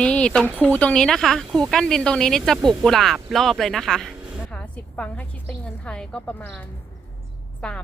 นี่ตรงคูตรงนี้นะคะ คูกั้นดินตรงนี้นี่จะปลูกกุหลาบรอบเลยนะคะนะคะสิบฟังถ้าคิดเป็นเงินไทยก็ประมาณ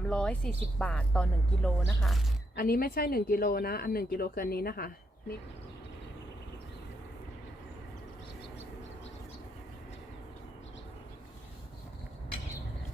340 บาทต่อ 1 กิโลนะคะ อันนี้ไม่ใช่ 1 กิโลนะ อัน 1 กิโลคืออันนี้นะคะนี่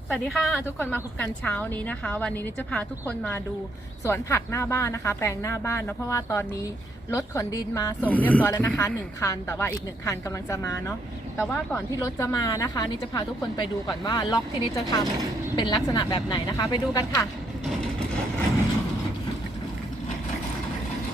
สวัสดีค่ะทุกคนมาพบกันเช้านี้นะคะ วันนี้นิจะพาทุกคนมาดูสวนผักหน้าบ้านนะคะ แปลงหน้าบ้านเนาะเพราะว่าตอนนี้ รถขนดินมาส่งเรียบร้อยแล้วนะคะหนึ่งคัน แต่ว่าอีกหนึ่งคันกำลังจะมาเนาะแต่ว่าก่อนที่รถจะมานะคะนิจะพาทุกคนไปดูก่อนว่าล็อกที่นิจะทำเป็นลักษณะแบบไหนนะคะ ไปดูกันค่ะ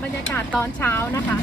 บรรยากาศตอนเช้านะคะ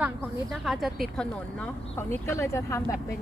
ฝั่งของนิดนะคะจะติดถนนเนาะของนิดก็เลยจะทำแบบเป็น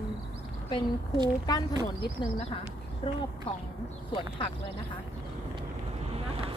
เป็นคูกั้นถนนนิดนึงนะคะ รอบของสวนผักเลยนะคะนี่นะคะ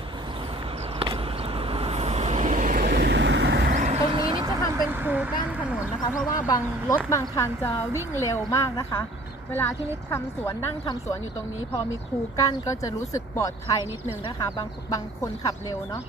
ตรงนี้นิดจะทำเป็นคูกั้นถนนนะคะ เพราะว่าบางรถบางคันจะวิ่งเร็วมากนะคะ เวลาที่นิดทำสวนนั่งทำสวนอยู่ตรงนี้ พอมีคูกั้นก็จะรู้สึกปลอดภัยนิดนึงนะคะ บางบางคนขับเร็วเนาะ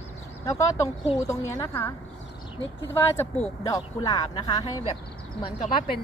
แล้วก็ตรงคูตรงนี้นะคะ นิดคิดว่าจะปลูกดอกกุหลาบนะคะ ให้แบบเหมือนกับว่าเป็น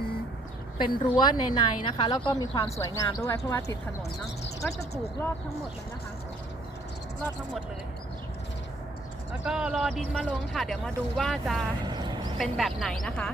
เป็นรั้วในในๆนะคะ แล้วก็มีความสวยงามด้วยเพราะว่าติดถนนเนาะก็จะปลูกรอบทั้งหมดเลยนะคะ รอบทั้งหมดเลย แล้วก็รอดินมาลงค่ะ เดี๋ยวมาดูว่าจะเป็นแบบไหนนะคะ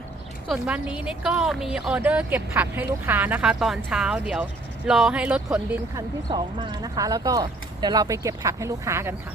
ส่วนวันนี้นิดก็มีออเดอร์เก็บผักให้ลูกค้านะคะ ตอนเช้าเดี๋ยวรอให้รถขนดินคันที่สองมานะคะ แล้วก็เดี๋ยวเราไปเก็บผักให้ลูกค้ากันค่ะ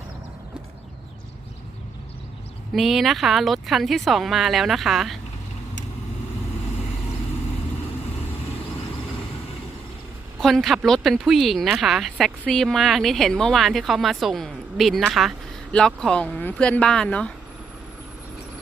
นี่นะคะรถคันที่สองมาแล้วนะคะ คนขับรถเป็นผู้หญิงนะคะเซ็กซี่มากนี่เห็นเมื่อวานที่เขามาส่งดินนะคะ ล็อกของเพื่อนบ้านเนาะ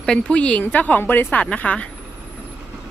เป็นผู้หญิงเจ้าของบริษัทนะคะ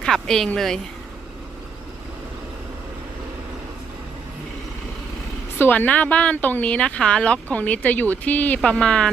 ขับเองเลย ส่วนหน้าบ้านตรงนี้นะคะ ล็อกของนี้จะอยู่ที่ประมาณ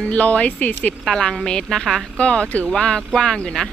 140 ตารางเมตรนะคะ ก็ถือว่ากว้างอยู่นะ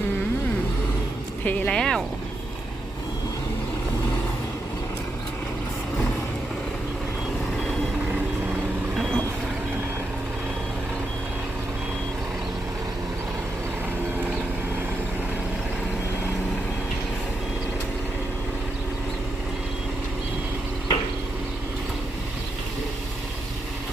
อืม เทแล้ว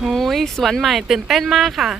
โอ้ย สวนใหม่ตื่นเต้นมากค่ะ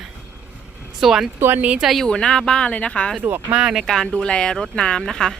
สวนตัวนี้จะอยู่หน้าบ้านเลยนะคะ สะดวกมากในการดูแลรดน้ำนะคะ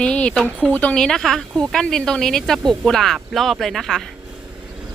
นี่ตรงคูตรงนี้นะคะ คูกั้นดินตรงนี้นี่จะปลูกกุหลาบรอบเลยนะคะ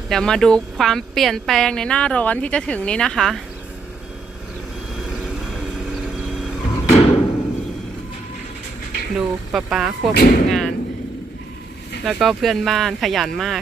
เดี๋ยวมาดูความเปลี่ยนแปลงในหน้าร้อนที่จะถึงนี้นะคะดูป้าป๊าควบคุมงาน แล้วก็เพื่อนบ้านขยันมาก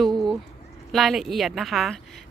ดูรายละเอียดนะคะ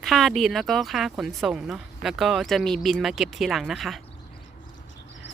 ค่าดินแล้วก็ค่าขนส่งเนาะ แล้วก็จะมีบินมาเก็บทีหลังนะคะ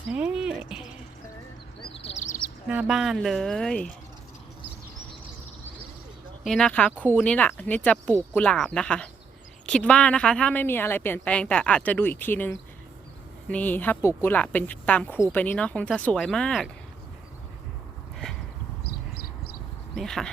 นี่หน้าบ้านเลย นี่นะคะคูนี่แหละนี่จะปลูกกุหลาบนะคะ คิดว่านะคะ ถ้าไม่มีอะไรเปลี่ยนแปลงแต่อาจจะดูอีกทีนึง นี่ถ้าปลูกกุหลาบเป็นตามคูไปนี่เนาะคงจะสวยมาก นี่ค่ะ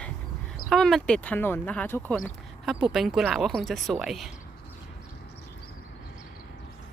เพราะว่ามันติดถนนนะคะ ทุกคน ถ้าปลูกเป็นกุหลาบก็คงจะสวย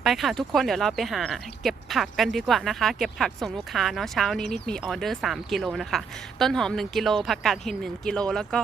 ไปค่ะทุกคนเดี๋ยวเราไปหา เก็บผักกันดีกว่านะคะ เก็บผักส่งลูกค้าเนาะเช้านี้นิดมีออเดอร์ 3 กิโลนะคะ ต้นหอม 1 กิโลผักกาดหิน 1 กิโลแล้วก็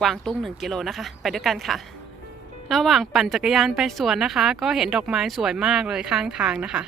กวางตุ้ง 1 กิโลนะคะ ไปด้วยกันค่ะระหว่างปั่นจักรยานไปสวนนะคะ ก็เห็นดอกไม้สวยมากเลยข้างทางนะคะ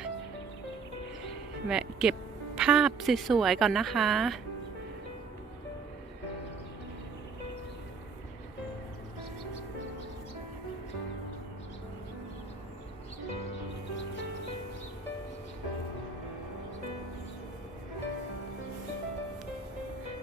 แวะเก็บภาพสวยๆก่อนนะคะ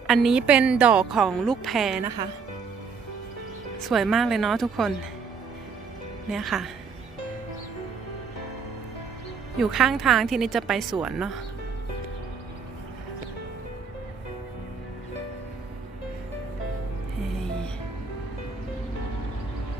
อันนี้เป็นดอกของลูกแพรนะคะ สวยมากเลยเนาะทุกคน เนี่ยค่ะ อยู่ข้างทางที่นี่จะไปสวนเนาะ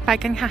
ไปกันค่ะ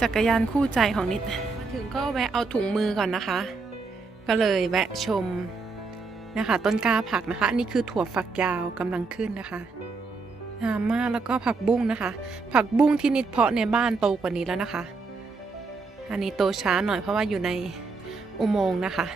จักรยานคู่ใจของนิด มาถึงก็แวะเอาถุงมือก่อนนะคะ ก็เลยแวะชม นะคะต้นกล้าผักนะคะ อันนี้คือถั่วฝักยาวกำลังขึ้นนะคะงามมากแล้วก็ผักบุ้งนะคะ ผักบุ้งที่นิดเพาะในบ้านโตกว่านี้แล้วนะคะ อันนี้โตช้าหน่อยเพราะว่าอยู่ในอุโมงค์นะคะ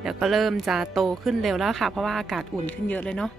เดี๋ยวก็เริ่มจะโตขึ้นเร็วแล้วค่ะ เพราะว่าอากาศอุ่นขึ้นเยอะเลยเนาะ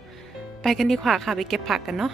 ไปกันดีกว่าค่ะไปเก็บผักกันเนาะ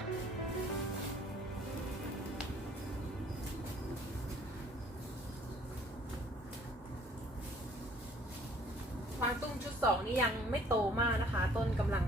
ไม่โตมากนะคะ ต้นกำลัง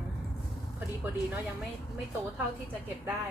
พอดีพอดีเนาะยังไม่ไม่โตเท่าที่จะเก็บได้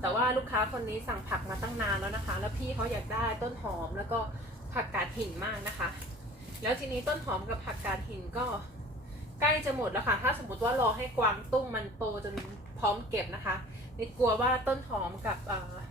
แต่ว่าลูกค้าคนนี้สั่งผักมาตั้งนานแล้วนะคะ แล้วพี่เขาอยากได้ต้นหอมแล้วก็ผักกาดหินมากนะคะ แล้วทีนี้ต้นหอมกับผักกาดหินก็ใกล้จะหมดแล้วค่ะ ถ้าสมมติว่ารอให้กวางตุ้งมันโตจนพร้อมเก็บนะคะนิดกลัวว่าต้นหอมกับ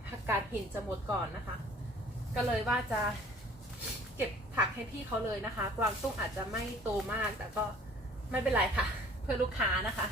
ผักกาดหินจะหมดก่อนนะคะ ก็เลยว่าจะเก็บผักให้พี่เขาเลยนะคะ กวางตุ้งอาจจะไม่โตมากแต่ก็ ไม่เป็นไรค่ะ เพื่อลูกค้านะคะ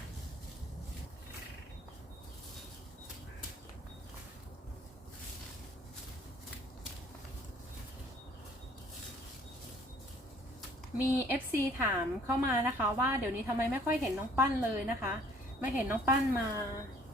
มี FC ถามเข้ามานะคะว่าเดี๋ยวนี้ทำไมไม่ค่อยเห็นน้องปั้นเลยนะคะ ไม่เห็นน้องปั้นมา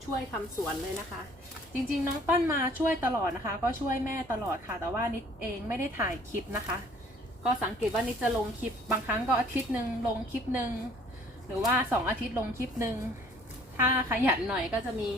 ช่วยทำสวนเลยนะคะ จริงๆ น้องปั้นมาช่วยตลอดนะคะ ก็ช่วยแม่ตลอดค่ะ แต่ว่านิดเองไม่ได้ถ่ายคลิปนะคะ ก็สังเกตว่านิดจะลงคลิปบางครั้งก็อาทิตย์หนึ่งลงคลิปหนึ่งหรือว่าสองอาทิตย์ลงคลิปหนึ่งถ้าขยันหน่อยก็จะมี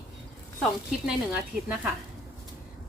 สองคลิปในหนึ่งอาทิตย์นะคะ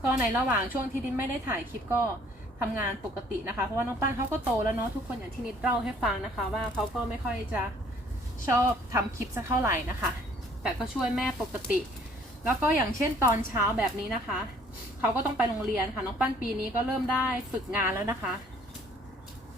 ก็ในระหว่างช่วงที่นิดไม่ได้ถ่ายคลิปก็ทำงานปกตินะคะ เพราะว่าน้องปั้นเขาก็โตแล้วเนาะทุกคนอย่างที่นิดเล่าให้ฟังนะคะ ว่าเขาก็ไม่ค่อยจะชอบทำคลิปสักเท่าไหร่นะคะ แต่ก็ช่วยแม่ปกติ แล้วก็อย่างเช่นตอนเช้าแบบนี้นะคะ เขาก็ต้องไปโรงเรียนค่ะน้องปั้นปีนี้ก็เริ่มได้ฝึกงานแล้วนะคะ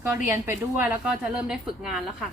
ก็เรียนไปด้วยแล้วก็จะเริ่มได้ฝึกงานแล้วค่ะ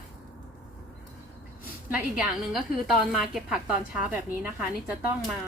และอีกอย่างหนึ่งก็คือตอนมาเก็บผักตอนเช้าแบบนี้นะคะ นี่จะต้องมา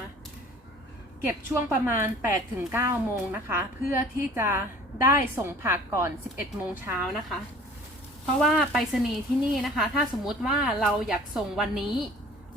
เก็บช่วงประมาณ8ถึง9โมงนะคะ เพื่อที่จะได้ส่งผักก่อน 11 โมงเช้านะคะ เพราะว่าไปรษณีย์ที่นี่นะคะ ถ้าสมมุติว่าเราอยากส่งวันนี้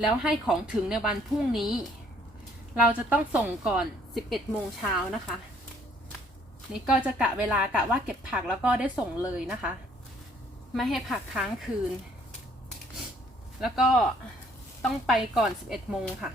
แล้วให้ของถึงในวันพรุ่งนี้ เราจะต้องส่งก่อน 11 โมงเช้านะคะ นี่ก็จะกะเวลากะว่าเก็บผักแล้วก็ได้ส่งเลยนะคะ ไม่ให้ผักค้างคืน แล้วก็ต้องไปก่อน 11โมงค่ะ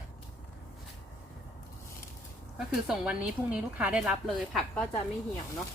ก็คือส่งวันนี้พรุ่งนี้ลูกค้าได้รับเลย ผักก็จะไม่เหี่ยวเนาะ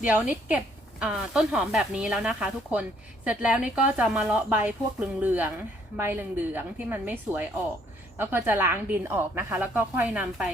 เดี๋ยวนิดเก็บต้นหอมแบบนี้แล้วนะคะ ทุกคนเสร็จแล้วนี่ก็จะมาเลาะใบพวกเหลืองๆใบเหลืองๆที่มันไม่สวยออก แล้วก็จะล้างดินออกนะคะ แล้วก็ค่อยนำไป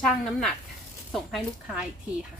ชั่งน้ำหนักส่งให้ลูกค้าอีกทีค่ะ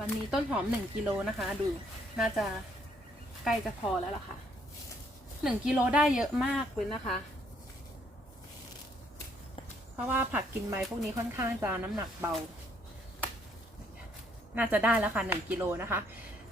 วันนี้ต้นหอมหนึ่งกิโลนะคะ ดูน่าจะใกล้จะพอแล้วล่ะค่ะหนึ่งกิโลได้เยอะมากเลยนะคะ เพราะว่าผักกินใบพวกนี้ค่อนข้างจะน้ำหนักเบา น่าจะได้แล้วค่ะหนึ่งกิโลนะคะ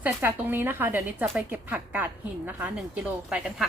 เสร็จจากตรงนี้นะคะ เดี๋ยวนิดจะไปเก็บผักกาดหินนะคะหนึ่งกิโลไปกันค่ะ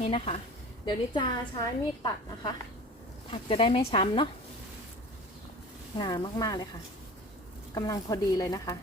นี่นะคะ เดี๋ยวนิดจะใช้มีดตัดนะคะ ผักจะได้ไม่ช้ำเนาะงามมากๆเลยค่ะกำลังพอดีเลยนะคะ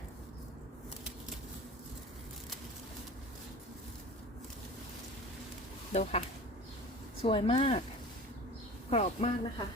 ดูค่ะ สวยมาก กรอบมากนะคะ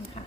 นี่ค่ะ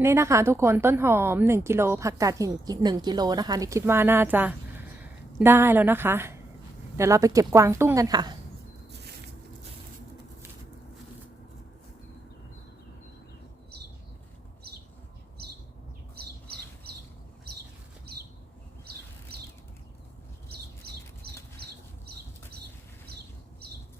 นี่นะคะ ทุกคนต้นหอม1กิโลผักกาดหิน1กิโลนะคะนี่คิดว่าน่าจะได้แล้วนะคะ เดี๋ยวเราไปเก็บกวางตุ้งกันค่ะ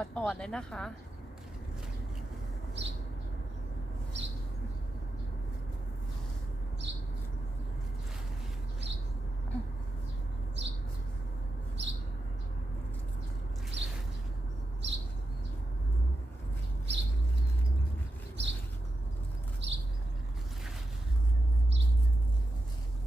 อ่อนๆเลยนะคะ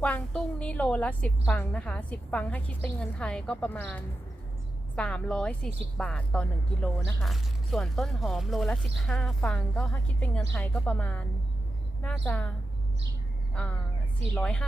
กวางตุ้งนี่โลละสิบฟังนะคะสิบฟังให้คิดเป็นเงินไทยก็ประมาณ 340 บาทต่อ 1 กิโลนะคะ ส่วนต้นหอมโลละ 15 ฟังก็ถ้าคิดเป็นเงินไทยก็ประมาณ น่าจะอ่า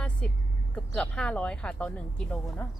450 เกือบเกือบ500 ค่ะ ต่อ 1 กิโลเนาะ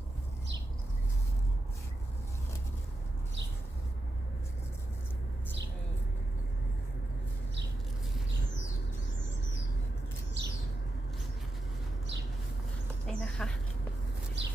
นี่นะคะ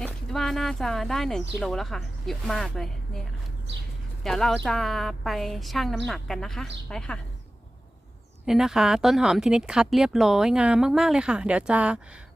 เน็ตคิดว่าน่าจะได้หนึ่งกิโลแล้วค่ะ เยอะมากเลยเนี่ยเดี๋ยวเราจะไปชั่งน้ำหนักกันนะคะ ไปค่ะนี่นะคะ ต้นหอมที่นิดคัดเรียบร้อยงามมาก ๆ เลยค่ะ เดี๋ยวจะ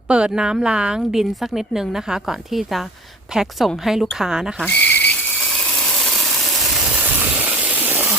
เปิดน้ำล้างดินสักนิดนึงนะคะ ก่อนที่จะแพ็คส่งให้ลูกค้านะคะ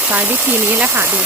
ใช้วิธีนี้แหละค่ะดู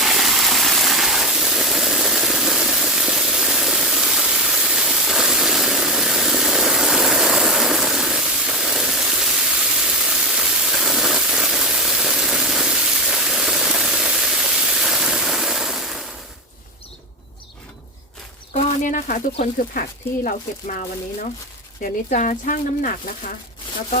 ก็เนี่ยนะคะ ทุกคนคือผักที่เราเก็บมาวันนี้เนาะเดี๋ยวนี้จะชั่งน้ำหนักนะคะ แล้วก็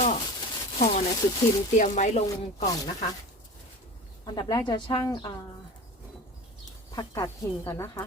ห่อหนังสือพิมพ์เตรียมไว้ลงกล่องนะคะ อันดับแรกจะชั่งผักกัดหินก่อนนะคะ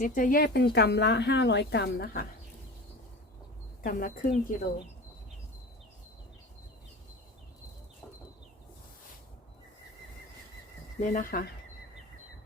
นี่จะแยกเป็นกรัมละห้าร้อยกรัมนะคะ กรัมละครึ่งกิโลเนี่ยนะคะ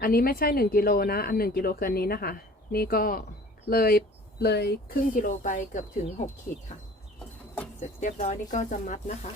อันนี้ไม่ใช่หนึ่งกิโลนะ อันหนึ่งกิโลคืออันนี้นะคะ นี่ก็เลยเลยครึ่งกิโลไปเกือบถึงหกขีดค่ะ เสร็จเรียบร้อยนี่ก็จะมัดนะคะ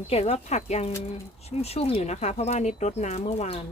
สังเกตว่าผักยังชุ่มๆอยู่นะคะ เพราะว่านิดรดน้ำเมื่อวาน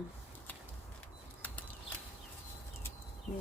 นี่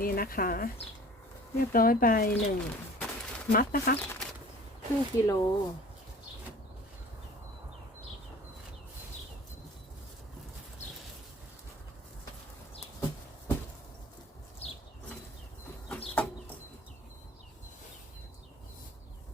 นี่นะคะ เรียบร้อยไปหนึ่งมัดนะคะครึ่งกิโล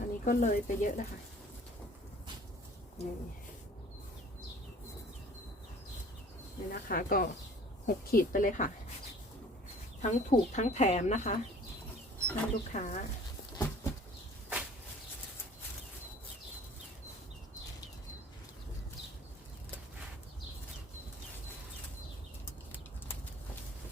อันนี้ก็เลย ไปเยอะนะคะนี่นี่นะคะ ก็หกขีดไปเลยค่ะ ทั้งถูกทั้งแถมนะคะให้ลูกค้า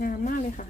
งามมากเลยค่ะ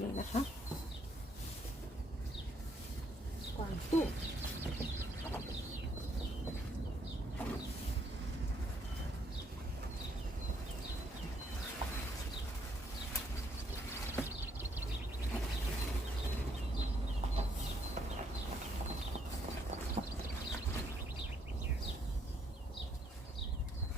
นี่นะคะ กวางตุ้ง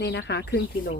นี่นะคะ ครึ่งกิโล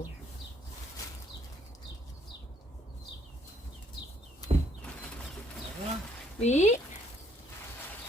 วิ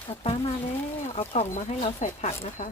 ป๊าป้ามาแล้ว เอากล่องมาให้เราใส่ผักนะคะ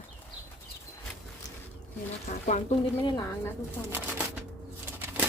นี่นะคะกวางตุ้งนี่ไม่ได้ล้างนะทุกคน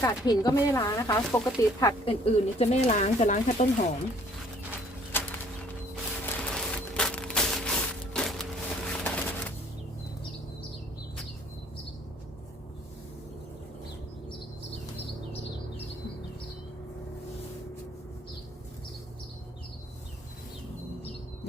กาดหินก็ไม่ได้ล้างนะคะ ปกติผักอื่นๆนี่จะไม่ล้าง จะล้างแค่ต้นหอม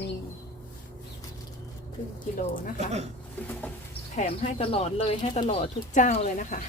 นี่ครึ่งกิโลนะคะ แถมให้ ตลอดเลยให้ตลอดทุกเจ้าเลยนะคะ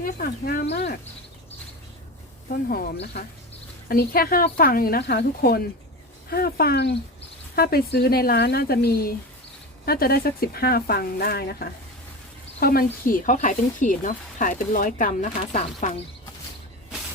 นี่ค่ะงามมาก ต้นหอมนะคะ อันนี้แค่ห้าฟังเองนะคะ ทุกคนห้าฟัง ถ้าไปซื้อในร้านน่าจะมี น่าจะได้สักสิบห้าฟังได้นะคะเพราะมันขีดเขาขายเป็นขีดเนาะขายเป็นร้อยกรัมนะคะสามฟัง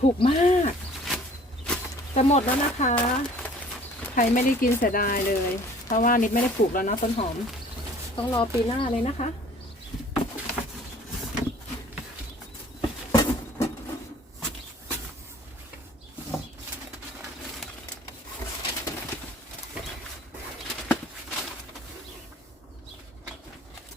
ถูกมากจะหมดแล้วนะคะ ใครไม่ได้กินเสียดายเลย เพราะว่านิดไม่ได้ปลูกแล้วนะต้นหอม ต้องรอปีหน้าเลยนะคะ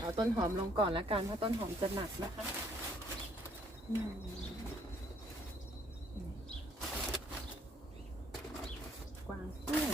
เอาต้นหอมลงก่อนแล้วกันเพราะต้นหอมจะหนักนะคะ กวางตุ้ง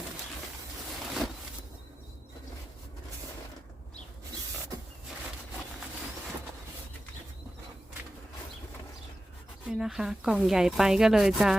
นี่นะคะ กล่องใหญ่ไปก็เลยจะ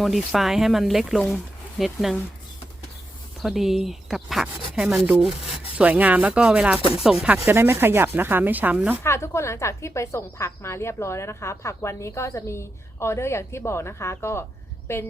modify ให้มันเล็กลงนิดนึง พอดีกับผักให้มันดู สวยงาม แล้วก็เวลาขนส่งผักจะได้ไม่ขยับนะคะ ไม่ช้ำเนาะค่ะทุกคนหลังจากที่ไปส่งผักมาเรียบร้อยแล้วนะคะ ผักวันนี้ก็จะมีออเดอร์อย่างที่บอกนะคะ ก็เป็น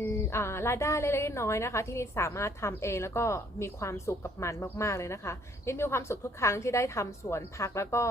รายได้เล็กๆน้อยๆนะคะ ที่นิดสามารถทำเองแล้วก็มีความสุขกับมันมากๆเลยนะคะนิดมีความสุขทุกครั้งที่ได้ทำสวนผักแล้วก็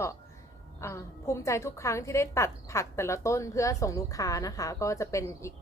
ภูมิใจทุกครั้งที่ได้ตัดผักแต่ละต้นเพื่อส่งลูกค้านะคะ ก็จะเป็นอีก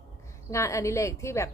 งานอดิเรกที่แบบ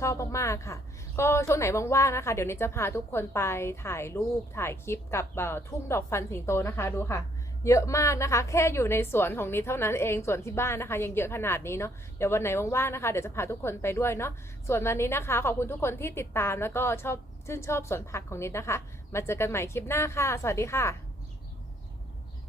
ชอบมากๆค่ะ ก็ช่วงไหนว่างๆนะคะ เดี๋ยวนี้จะพาทุกคนไปถ่ายรูปถ่ายคลิปกับทุ่งดอกฟันสิงโตนะคะดูค่ะ เยอะมากนะคะ แค่อยู่ในสวนของนิดเท่านั้นเองสวนที่บ้านนะคะ ยังเยอะขนาดนี้เนาะเดี๋ยววันไหนว่างๆนะคะเดี๋ยวจะพาทุกคนไปด้วยเนาะส่วนวันนี้นะคะ ขอบคุณทุกคนที่ติดตามแล้วก็ชอบชื่นชอบสวนผักของนิดนะคะ มาเจอกันใหม่คลิปหน้าค่ะ สวัสดีค่ะ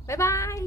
บ๊ายบาย